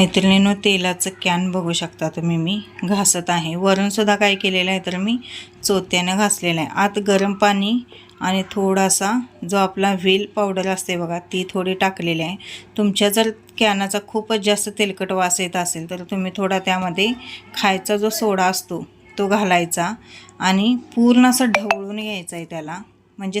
मैत्रिणीनं तेलाचं कॅन बघू शकता तुम्ही मी. घासत आहे. वरणसुद्धा काय केलेलं आहे तर मी चोत्यानं घासलेलं आहे. आत गरम पाणी आणि थोडासा जो आपला व्हील पावडर असते बघा ती थोडी टाकलेली आहे. तुमच्या जर कॅनाचा खूपच जास्त तेलकट वास येत असेल तर तुम्ही थोडा त्यामध्ये खायचा जो सोडा असतो तो घालायचा आणि पूर्ण असं ढवळून घ्यायचं आहे त्याला. म्हणजे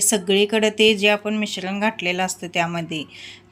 सगळीकडं ते जे आपण मिश्रण घातलेलं असतं त्यामध्ये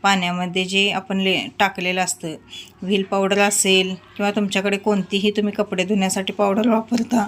पाण्यामध्ये जे आपण ले टाकलेलं असतं. व्हील पावडर असेल किंवा तुमच्याकडे कोणतीही तुम्ही कपडे धुण्यासाठी पावडर वापरता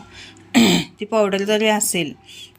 ती पावडर जरी असेल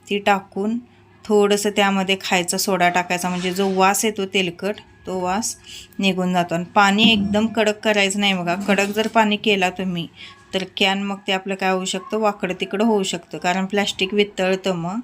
ती टाकून थोडंसं त्यामध्ये खायचा सोडा टाकायचा. म्हणजे जो वास येतो तेलकट तो वास निघून जातो. आणि पाणी एकदम कडक करायचं नाही बघा. कडक जर पाणी केला तुम्ही तर कॅन मग ते आपलं काय होऊ शकतं? वाकडं तिकडं होऊ शकतं. कारण प्लॅस्टिक वितळतं मग.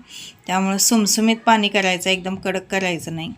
त्यामुळं सुमसुमीत पाणी करायचं एकदम कडक करायचं नाही.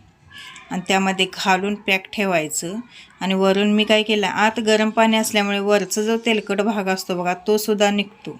आणि त्यामध्ये घालून पॅक ठेवायचं. आणि वरून मी काय केलं आत गरम पाणी असल्यामुळे वरचा जो तेलकट भाग असतो बघा तो सुद्धा निघतो.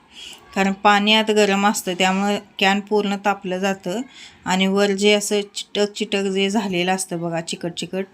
कारण पाणी आत गरम असतं त्यामुळं कॅन पूर्ण तापलं जातं. आणि वर जे असं चिटक चिटक जे झालेलं असतं बघा चिकट चिकट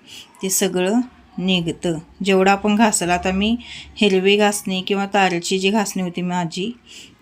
ते सगळं निघतं. जेवढं आपण घासलं आता मी हिरवी घासणी किंवा तारेची जी घासणी होती माझी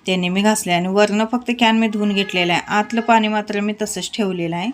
त्याने मी घासले. आणि वरनं फक्त कॅन मी धुवून घेतलेलं आहे. आतलं पाणी मात्र मी तसंच ठेवलेलं आहे.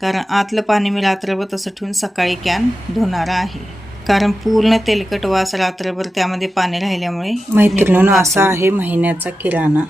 कारण आतलं पाणी मी रात्रभर तसं ठेवून सकाळी कॅन धुणार आहे. कारण पूर्ण तेलकट वास रात्रभर त्यामध्ये पाणी राहिल्यामुळे मैत्रिणीनं असा आहे महिन्याचा किराणा.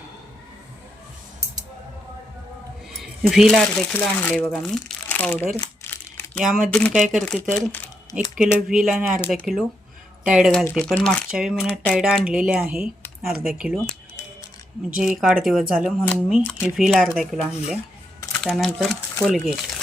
व्हील अर्धा किलो आणले बघा मी पावडर यामध्ये मी काय करते तर एक किलो व्हील आणि अर्धा किलो टाईड घालते. पण मागच्या वेळी मी टाईड आणलेले आहे अर्धा किलो. म्हणजे एक आठ दिवस झालं म्हणून मी हे व्हील अर्धा किलो आणल्या. त्यानंतर कोलगेट.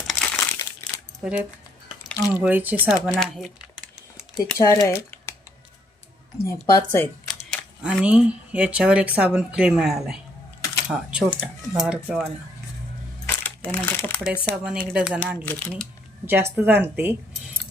परत आंघोळीचे साबण आहेत. ते चार आहेत. नाही पाच आहेत. आणि याच्यावर एक साबण फ्री मिळाला आहे हा छोटा दहा रुपयेवाला. त्यानंतर कपडे साबण एक डझन आणलेत मी. जास्त जाणते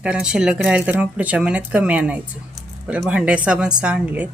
कारण शिल्लक राहील तर मग पुढच्या महिन्यात कमी आणायचं. परत भांडे साबण सहा आणलेत.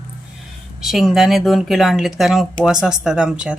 शेंगदाणे दोन किलो आणलेत कारण उपवास असतात आमच्यात.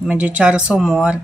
म्हणजे चार सोमवार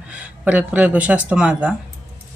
परत प्रदोष असतो माझा.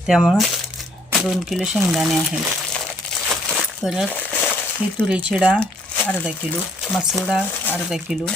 त्यामुळं दोन किलो शेंगदाणे आहेत परत ही तुरीची डाळ अर्धा किलो मसूर डाळ अर्धा किलो.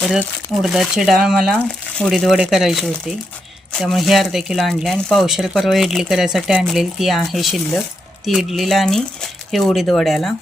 परत उडदाची डाळ मला उडीद वडे करायचे होते. त्यामुळे हे अर्धा किलो आणले आणि पावशेर परवा इडली करायसाठी आणलेली ती आहे शिल्लक. ती इडलीला आणि हे उडीद वड्याला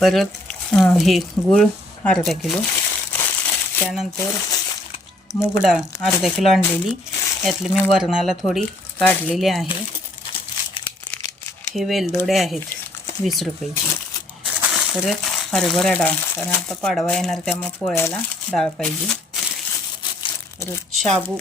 परत हे गूळ अर्धा किलो. त्यानंतर मूग डाळ अर्धा किलो आणलेली. यातली मी वरणाला थोडी काढलेली आहे. हे वेलदोडे आहेत वीस रुपयाची. परत हरभरा डाळ कारण आता पाडवा येणार त्यामुळे पोळ्याला डाळ पाहिजे. परत शाबू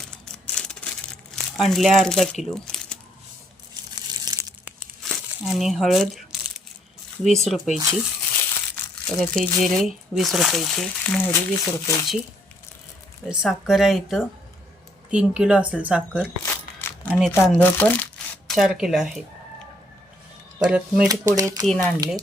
आणल्या अर्धा किलो. आणि हळद वीस रुपयाची. परत हे जिरे वीस रुपयाचे. मोहरी वीस रुपयाची. साखर आहे इथं तीन किलो असेल साखर. आणि तांदूळ पण चार किलो आहेत परत मिठपुडे तीन आणलेत.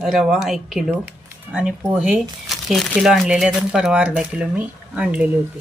रवा एक किलो. आणि पोहे एक किलो आणलेले आहेत आणि परवा अर्धा किलो मी आणलेले होते.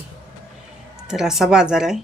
तर असा बाजार आहे.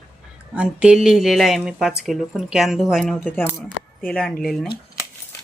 आणि तेल लिहिलेलं आहे मी पाच किलो पण कॅन धुवाय नव्हतं त्यामुळं तेल आणलेलं नाही.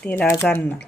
तेल आज आणणार.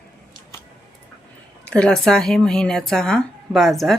तर असा आहे महिन्याचा हा बाजार.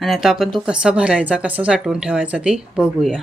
आणि आता आपण तो कसा भरायचा कसा साठवून ठेवायचा ते बघूया.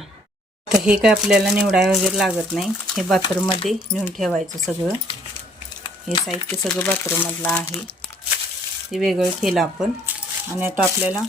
तर हे काय आपल्याला निवडाय वगैरे लागत नाही. हे बाथरूममध्ये नेऊन ठेवायचं सगळं. हे साहित्य सगळं बाथरूममधलं आहे. ते वेगळं केलं आपण. आणि आता आपल्याला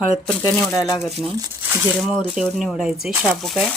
हळद पण काय निवडायला लागत नाही. जिरं मोहरी तेवढं निवडायचे. शाबू काय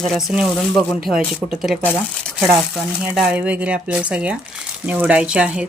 जरासं निवडून बघून ठेवायचे. कुठंतरी एखादा खडा असतो. आणि ह्या डाळी वगैरे आपल्याला सगळ्या निवडायच्या आहेत.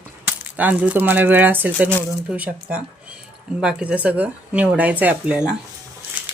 तांदूळ तुम्हाला वेळ असेल तर निवडून ठेवू शकता. आणि बाकीचं सगळं निवडायचं आहे आपल्याला.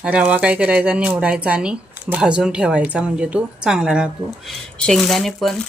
रवा काय करायचा? निवडायचा आणि भाजून ठेवायचा. म्हणजे तो चांगला राहतो. शेंगदाणे पण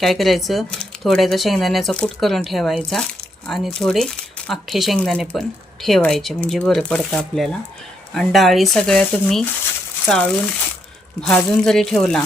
काय करायचं? थोड्याचा शेंगदाण्याचा कूट करून ठेवायचा आणि थोडे अख्खे शेंगदाणे पण ठेवायचे म्हणजे बरं पडतं आपल्याला. आणि डाळी सगळ्या तुम्ही चाळून भाजून जरी ठेवला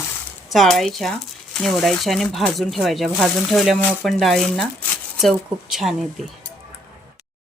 चाळायच्या निवडायच्या आणि भाजून ठेवायच्या. भाजून ठेवल्यामुळं पण डाळींना चव खूप छान येते.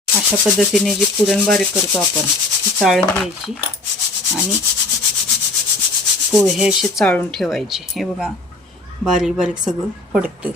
अशा पद्धतीने जी पुरण बारीक करतो आपण ती चाळून घ्यायची आणि पोहे असे चाळून ठेवायचे. हे बघा. बारीक बारीक सगळं पडतं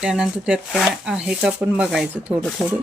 त्यानंतर त्यात काय आहे का पण बघायचं थोडं थोडं.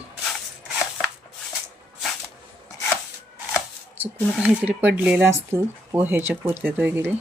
चुकून काहीतरी पडलेलं असतं पोह्याच्या पोत्यात वगैरे.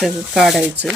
सगळं काढायचं.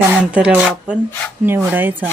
त्यानंतर रवा आपण निवडायचा.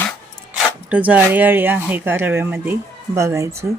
कुठं जाळी आळी आहे का रव्यामध्ये बघायचं.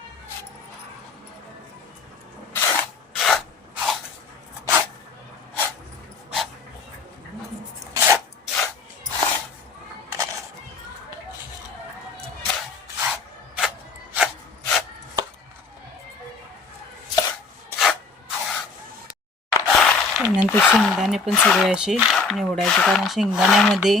नंतर शेंगदाणे पण सगळे असे निवडायचे कारण शेंगदाण्यामध्ये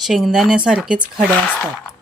शेंगदाण्यासारखेच खडे असतात.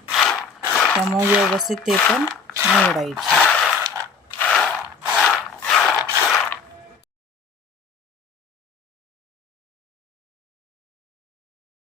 त्यामुळे व्यवस्थित ते पण निवडायचे.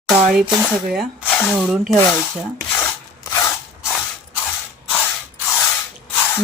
डाळी पण सगळ्या निवडून ठेवायच्या.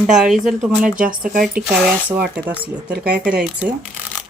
डाळी जर तुम्हाला जास्त काय टिकाव्या असं वाटत असलं तर काय करायचं?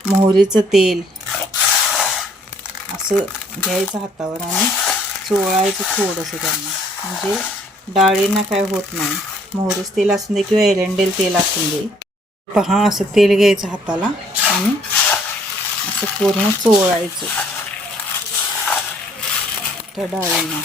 मोहरीचं तेल. असं घ्यायचं हातावर आणि चोळायचं थोडंसं त्यांना. म्हणजे डाळींना काय होत नाही. मोहरीचं तेल असून दे किंवा एरंडेल तेल असून दे. पहा असं तेल घ्यायचं हाताला आणि असं पूर्ण चोळायचं. त्या डाळींना.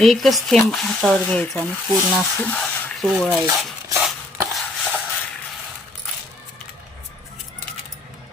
एकच थेंब हातावर घ्यायचं आणि पूर्ण असं चोळायचं.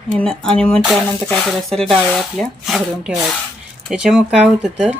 आणि मग त्यानंतर काय करायचं तर डाळी आपल्या भरून ठेवायच्या. त्याच्यामुळे काय होतं तर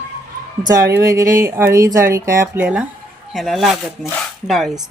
जाळी वगैरे अळी जाळी काय आपल्याला ह्याला लागत नाही डाळीच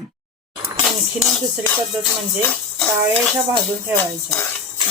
आणखीन दुसरी पद्धत म्हणजे डाळी अशा भाजून ठेवायच्या.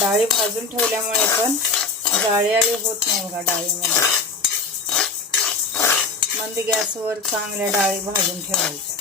डाळी भाजून ठेवल्यामुळे पण जाळी आळी होत नाही बघा डाळीमध्ये. मंद गॅसवर चांगल्या डाळी भाजून ठेवायच्या.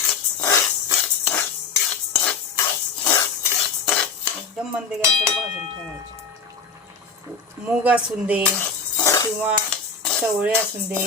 एकदम मंद गॅसवर भाजून ठेवायच्या मूग असून दे किंवा चवळे असून दे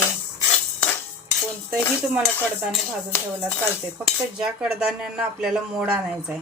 कोणतंही तुम्हाला कडधान्य भाजून ठेवला चालते फक्त ज्या कडधान्यांना आपल्याला मोड आणायचं आहे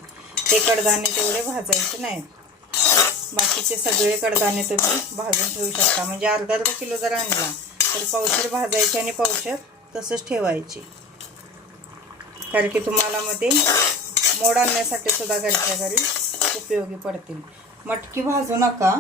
ते कडधान्य तेवढे भाजायचे नाहीत. बाकीचे सगळे कडधान्य तुम्ही भाजून ठेवू शकता. म्हणजे अर्धा अर्धा किलो जर आणला तर पावशर भाजायचे आणि पावशर तसंच ठेवायचे. कारण की तुम्हाला मध्ये मोड आणण्यासाठी सुद्धा घरच्या घरी उपयोगी पडतील. मटकी भाजू नका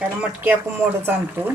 कारण मटकी आपण मोडच आणतो.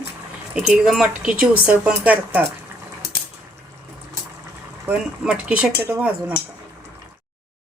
एक एकदा मटकीची उसळ पण करतात. पण मटकी शक्यतो भाजू नका.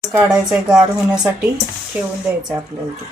काढायचं आहे गार होण्यासाठी ठेवून द्यायचं आपल्याला ते.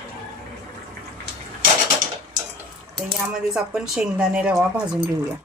तर यामध्येच आपण शेंगदाणे रवा भाजून घेऊया.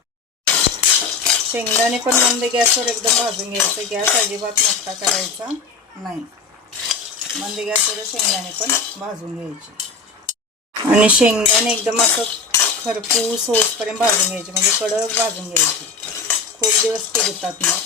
शेंगदाणे पण मंद गॅसवर एकदम भाजून घ्यायचं. गॅस अजिबात मोठा करायचा नाही. मंद गॅसवर शेंगदाणे पण भाजून घ्यायचे. आणि शेंगदाणे एकदम असं खरपूस होसपर्यंत भाजून घ्यायचे म्हणजे कडक भाजून घ्यायचे. खूप दिवस टिकतात मग.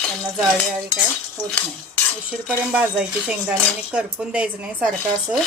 त्यांना जाळी आळी काय होत नाही. उशीरपर्यंत भाजायचे शेंगदाणे आणि करपून द्यायचं नाही सारखं असं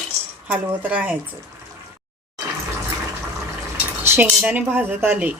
हलवत राहायचं. शेंगदाणे भाजत आले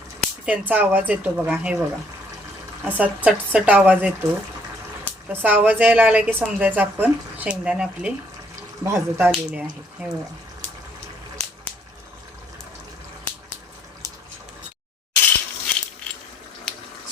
त्यांचा आवाज येतो बघा हे बघा. असा चटचट आवाज येतो. तसा आवाज यायला आला की समजायचं आपण. शेंगदाणे आपले भाजत आलेले आहेत. हे बघा.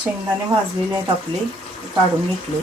शेंगदाणे भाजलेले आहेत आपले. काढून घेतले.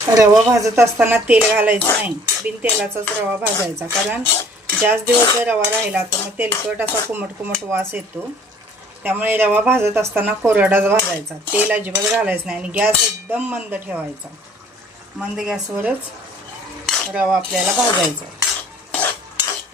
रवा भाजत असताना तेल घालायचं नाही. बिन तेलाचाच रवा भाजायचा. कारण जास्त दिवस जर रवा राहिला तर मग तेलकट असा कुमट कुमट वास येतो. त्यामुळे रवा भाजत असताना कोरडाच भाजायचा. तेल अजिबात घालायचं नाही आणि गॅस एकदम मंद ठेवायचा. मंद गॅसवरच रवा आपल्याला भाजायचा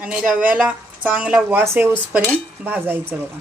आणि रव्याला चांगला वास येऊसपर्यंत भाजायचं बघा.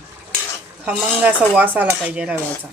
खमंग असा वास आला पाहिजे रव्याचा.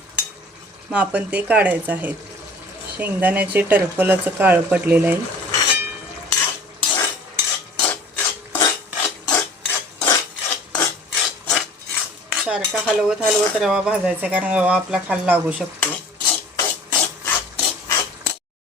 मग आपण ते काढायचं आहे. शेंगदाण्याचे टरफलाचं काळं पडलेलं आहे. सारखा हलवत हलवत रवा भाजायचा कारण रवा आपला खाल लागू शकतो.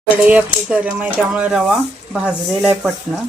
कढई आपली गरम आहे त्यामुळे रवा भाजलेला आहे पटणं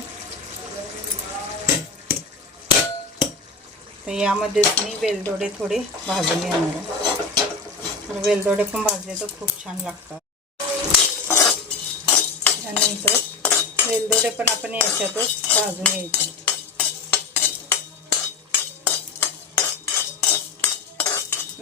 तर यामध्येच मी वेलदोडे थोडे भाजून घेणार आहे. तर वेलदोडे पण भाजले तर खूप छान लागतात. त्यानंतर वेलदोडे पण आपण याच्यातच भाजून घ्यायचे.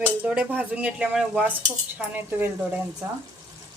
वेलदोडे भाजून घेतल्यामुळे वास खूप छान येतो वेलदोड्यांचा.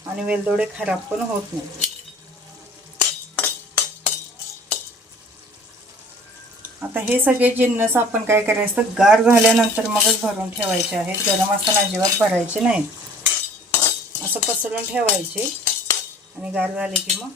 आणि वेलदोडे खराब पण होत नाही आता हे सगळे जिन्नस आपण काय करायचं? तर गार झाल्यानंतर मगच भरून ठेवायचे आहेत. गरम असताना अजिबात भरायचे नाही असं पसरून ठेवायचे. आणि गार झाले की मग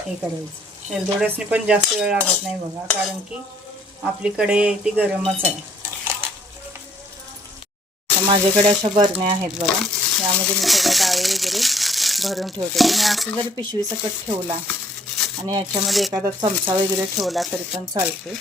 हे करायचं. वेलदोड्यासनी पण जास्त वेळ लागत नाही बघा कारण की आपलीकडे ती गरमच आहे. तर माझ्याकडे अशा बरण्या आहेत बघा. यामध्ये मी सगळ्या डाळी वगैरे भरून ठेवते. मी असं जरी पिशवी सकट ठेवला आणि याच्यामध्ये एखादा चमचा वगैरे ठेवला तरी पण चालते.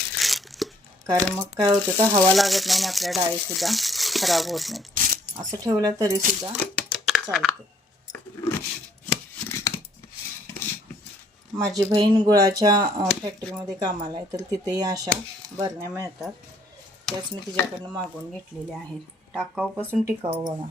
कारण मग काय होतं तर हवा लागत नाही आणि आपल्या डाळीसुद्धा खराब होत नाही असं ठेवलं तरीसुद्धा चालते. माझी बहीण गुळाच्या फॅक्टरीमध्ये कामाला आहे तर तिथेही अशा बरण्या मिळतात. त्याच मी तिच्याकडनं मागवून घेतलेल्या आहेत. टाकाऊपासून टिकाऊ बघा.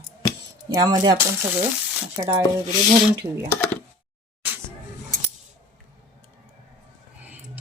यामध्ये आपण सगळं अशा डाळी वगैरे भरून ठेवूया.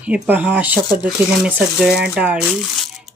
हे पहा अशा पद्धतीने मी सगळ्या डाळी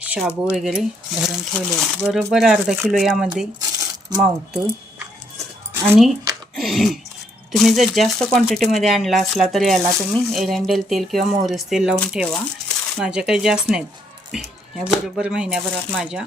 शाबू वगैरे भरून ठेवले बरोबर अर्धा किलो यामध्ये मावतं आणि तुम्ही जर जास्त क्वांटिटीमध्ये आणला असला तर याला तुम्ही एरंडेल तेल किंवा मोहरीस तेल लावून ठेवा. माझ्या काही जास्त नाहीत. या बरोबर महिन्याभरात माझ्या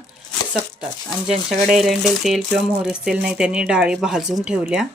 सकतात. आणि ज्यांच्याकडे एरंडेल तेल किंवा मोहरीस तेल नाही त्यांनी डाळी भाजून ठेवल्या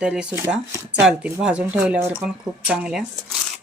तरीसुद्धा चालतील. भाजून ठेवल्यावर पण खूप चांगल्या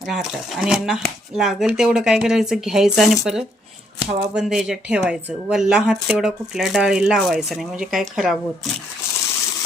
राहतात. आणि यांना लागेल तेवढं काय करायचं? घ्यायचं आणि परत हवा बंद याच्यात ठेवायचं. वल्ला हात तेवढा कुठल्या डाळी लावायचा नाही म्हणजे काय खराब होत नाही.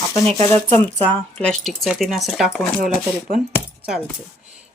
आपण एखादा चमचा प्लास्टिकचा तिने असं टाकून ठेवला तरी पण चालतं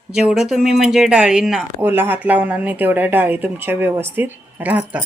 जेवढं तुम्ही म्हणजे डाळींना ओला हात लावणार नाही तेवढ्या डाळी तुमच्या व्यवस्थित राहतात.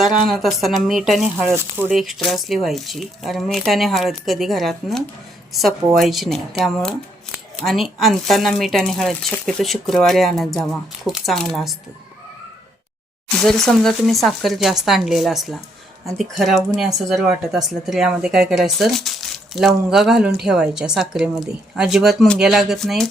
तर आणत असताना मीठ आणि हळद थोडी एक्स्ट्रा असली व्हायची. कारण मीठ आणि हळद कधी घरातनं सपवायची नाही. त्यामुळं आणि आणताना मीठ आणि हळद शक्यतो शुक्रवारी आणत जावा. खूप चांगला असतो. जर समजा तुम्ही साखर जास्त आणलेला असला आणि ती खराब होणे असं जर वाटत असलं तर यामध्ये काय करायचं तर लवंगा घालून ठेवायच्या साखरेमध्ये. अजिबात मुंग्या लागत नाहीत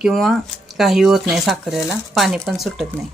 किंवा काही होत नाही साखरेला. पाणी पण सुटत नाही.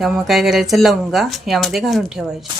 त्यामुळे काय करायचं? लवंगा यामध्ये घालून ठेवायची.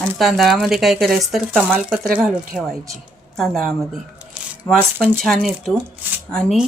आणि तांदळामध्ये काय करायचं तर तमालपत्र घालून ठेवायची तांदळामध्ये. वास पण छान येतो आणि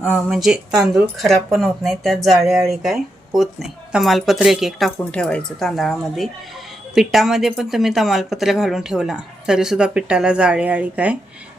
म्हणजे तांदूळ खराब पण होत नाही त्यात जाळे आळे काय होत नाही. तमालपत्र एक एक टाकून ठेवायचं तांदळामध्ये. पिठामध्ये पण तुम्ही तमालपत्र घालून ठेवला तरीसुद्धा पिठाला जाळे आळी काय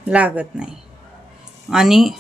लागत नाही. आणि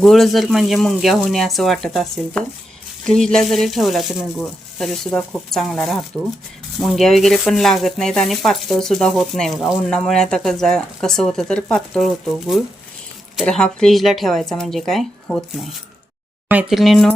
गुळ जर म्हणजे मुंग्या होणे असं वाटत असेल तर फ्रीजला जरी ठेवला तुम्ही गुळ तरीसुद्धा खूप चांगला राहतो. मुंग्या वगैरे पण लागत नाहीत आणि पातळसुद्धा होत नाही बघा. उन्हामुळे आता कसा कसं होतं तर पातळ होतो गुळ. तर हा फ्रीजला ठेवायचा म्हणजे काय? होत नाही. मैत्रिणींनो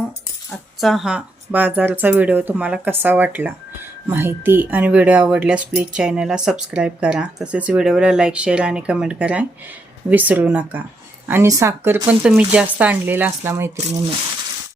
आजचा हा बाजारचा व्हिडिओ तुम्हाला कसा वाटला? माहिती आणि व्हिडिओ आवडल्यास प्लीज चॅनलला सबस्क्राईब करा. तसेच व्हिडिओला लाईक शेअर आणि कमेंट करा विसरू नका. आणि साखर पण तुम्ही जास्त आणलेला असला मैत्रिणींनो.